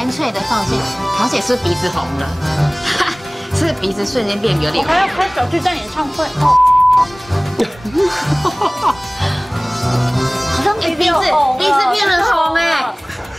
干脆的放弃。桃姐是鼻子红了？哈，是鼻子瞬间变有点还要开小巨蛋演唱会，好像哎，鼻子鼻子变很红哎，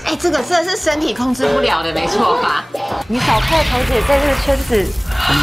哎，这个真的是身体控制不了的，没错吧？你少看桃姐在这个圈子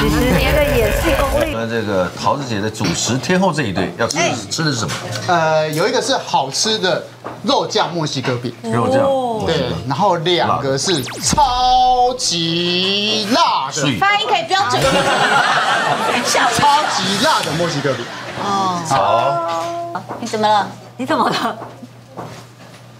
几十年的演戏功力。那这个桃子姐的主食天后这一对要吃的是吃的是什么？呃，有一个是好吃的肉酱墨西哥饼，肉酱，对，然后两个是超级辣的，水发音可以标准。超级辣的墨西哥饼。哦好，你怎么了？你怎么了？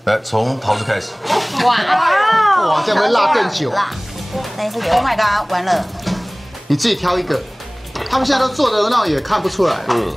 来从桃子开始，哇，哇，这样会辣更久。那一次有。Oh my god！完了，你自己挑一个，他们现在都做的那种也看不出来。嗯，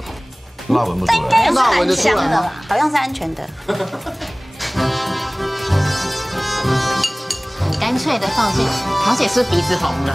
那闻不出来，那闻得出来吗？啦，好像是安全的。干脆的放弃。桃姐是不是鼻子红了？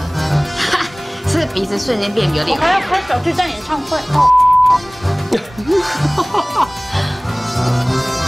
哈，是不是鼻子瞬间变有点还要开小巨蛋演唱会，好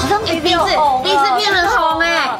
像哎，鼻子鼻子变很红哎，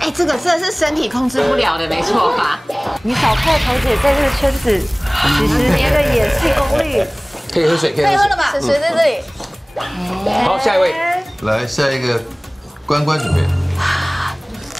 哎，这个真的是身体控制不了的，没错吧？你少看桃姐在这个圈子几十年的演戏功力。可以喝水，可以喝水。吧？水在这里。好，下一位，来下一个关关准备，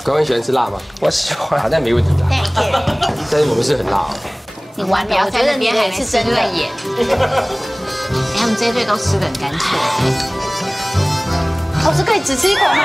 关关喜欢吃辣吗？我喜欢，好，那没问题的。但是我们是很辣哦。你完了，我觉得你还是真的演。哎，他们这一队都吃的很干脆。哦，是可以只吃一口吗？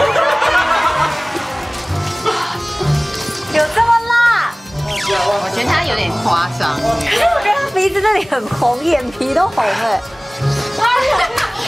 觉得他有点夸张。可是我觉得他鼻子那里很红，眼皮都红了。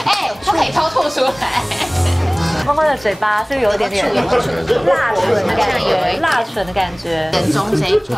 哎，不可以偷吐出来。关关的嘴巴是不是有一点点辣唇的感觉？辣唇的感觉。人中这一块，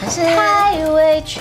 还是太委屈。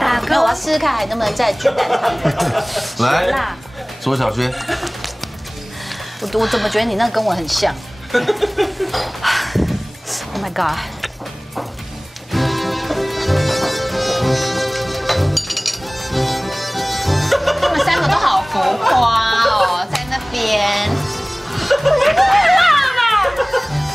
大哥，我要试试看还能不能再巨蛋汤。来辣，左小轩，我我怎么觉得你那个跟我很像？Oh my god！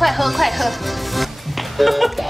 快喝，快喝，快喝！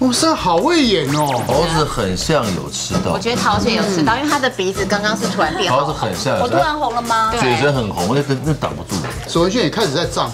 哇塞，好会演哦！桃子很像有吃到我，觉得桃子有吃到，因为她的鼻子刚刚是突然变桃子红。很像，我突然红了吗？嘴唇很红，那个那挡不住。左文轩也开始在胀，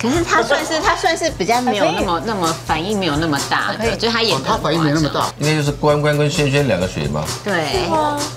可是她算是她算是比较没有那么那么反应没有那么大的，就是她演的他反应没那么大。应该就是关关跟轩轩两个选吧，对，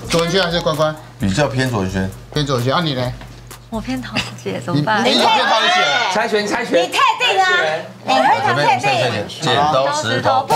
左文轩还是关关？比较偏左轩。偏左文轩啊，你呢？我偏桃子姐怎你么办？你也偏桃子姐？猜拳，猜拳。你确定啊？你会准备他确定？剪刀石头布。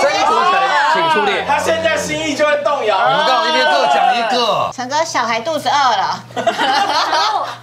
曾国成，请出列。他现在心意就会动摇。我们刚好一边各讲一个。陈哥小孩肚子饿了，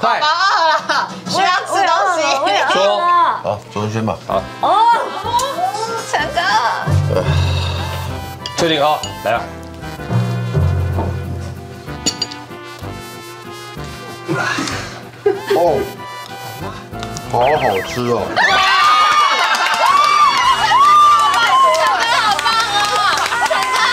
快饱饿了，需要吃东西。说，好，左文轩吧。好，哦陈哥，确定啊，来了。哦，好好吃哦。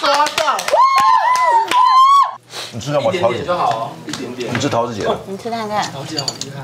抓到！你吃到吗？桃姐就好哦，一点点。你吃桃子姐的。你吃看看。桃姐好厉害。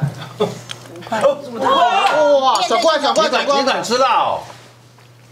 哇，转过来，转过来，转过来！你敢吃辣哦？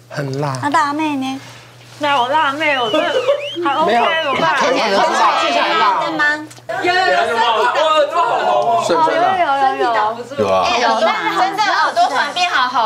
很辣。那大妹呢？那我辣妹，我真的还 OK，我爸桃姐都吃辣，接下？有有有，哇，这么红哦。顺顺辣。有有有。有啊。哎，耳朵真的耳朵突然变好红，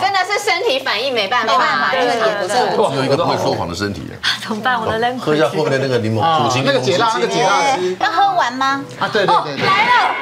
真的是身体反应没办法，没办法，这个也不是。只有一个不会说谎的身体。怎么办？我的人喝一下后面的那个柠檬苦情那个解辣，那个解辣汁要喝完吗？啊！对对对。来了，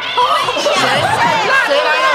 谁来了？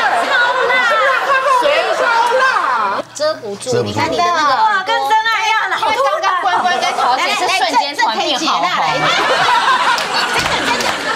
遮不住。遮不住你看你的那个，哇，跟真爱一样的，好因为刚刚关关跟桃姐是瞬间突然变好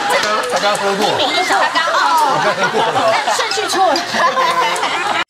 红。他刚喝过。他刚好，顺序错了。